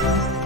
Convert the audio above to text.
you